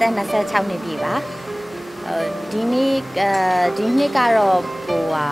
သက်26နှစ်ပြည့်ပါအဲဒီနေ့အဲဒီနှစ်ကတော့ဟိုဟာ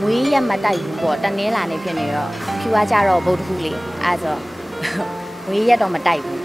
မွေးရက်မတိုက်ဘူးပေါ့တနင်းလာနေဖြစ်နေတော့ဖြူအားကြတော့ဗုဒ္ဓဟူးလေးအဲဆိုမွေးရက်တော့မတိုက်ဘူး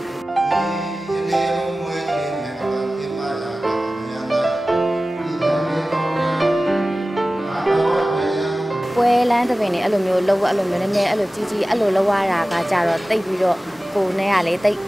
ပွဲလန်းတဲ့ပင်နေအဲ့လိုမျိုးလောက်အဲ့လိုမျိုးနည်းနည်းအဲ့လိုကြီးကြီးအဲ့လိုလောက်ရတာကကြတော့တိတ်ပြီးတော့ကိုနဲ့ကလေတိတ်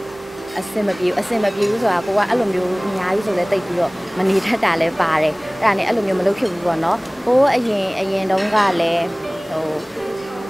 အစင်မပြေဘူးအစင်မပြေဘူးဆိုတာကိုကအဲ့လိုမျိုးအများကြီးဆိုလဲတိတ်ပြီးတော့မနေတတ်တာလဲပါတယ်အဲ့ဒါနဲ့အဲ့လိုမျိုးမလုပ်ဖြစ်ဘူးပေါ့နော်ဟိုးအရင်အရင်တုန်းကလည်းဟို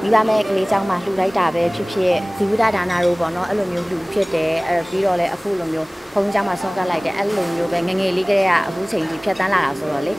မိဘမဲ့ကလေးเจ้าမှာလှူလိုက်တာပဲဖြစ်ဖြစ်ဇီဝဒဒါနာတို့ပေါ့နော်အဲ့လိုမျိုးလှူဖြစ်တယ်အဲ့ပြီးတော့လည်းအခုလိုမျိုးဘုံเจ้าမှာဆွန့်ကပ်လိုက်တယ်အဲ့လိုမျိုးပဲငငယ်လေးကလေးကအခုချိန်ကြီးဖြတ်တန်းလာတာဆိုတော့လေ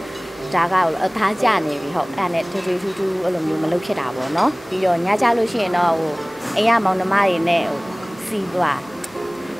ဒါကအသားကျနေပြီဟုတ်အဲ့ဒါနဲ့ထွေထွေထူးထူးအဲ့လိုမျိုးမလုပ်ဖြစ်တာပေါ့နော်ပြီးတော့ညကြလို့ရှိရင်တော့ဟိုအိမ်ရမောင်နှမတွေနဲ့ဟိုစီသွား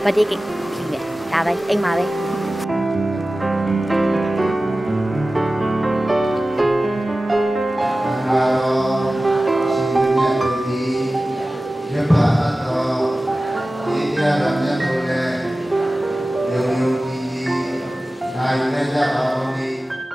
ဗတိကိကြီးပဲဒါပဲအိမ်မှာပဲ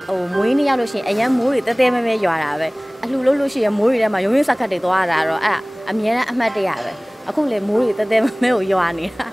ဟိုမွေးနေ့ရောက်လို့ရှိရင်အရန်မိုးတွေတဲတဲမဲမဲရွာတာပဲအလှလို့လို့ရှိရင်မိုးတွေထဲမှာရုံရုံဆက်ခတ်တွေသွားရတာတော့အဲ့အမြဲတမ်းအမှတ်တရပဲအခုလေမိုးတွေတဲတဲမဲမဲကိုရွာနေတာ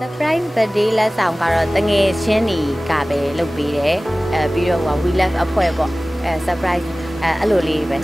surprise birthday လက်ဆောင်ကတော့တငယ်ချင်းညီကပဲလုပ်ပေးတယ်အဲပြီးတော့ဟို we love အဖွဲ့ပေါ့အဲ surprise အဲအဲ့လိုလေးပဲ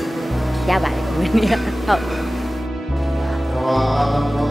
ရပါတယ်ဝင်းနေဟုတ် Doa alam doa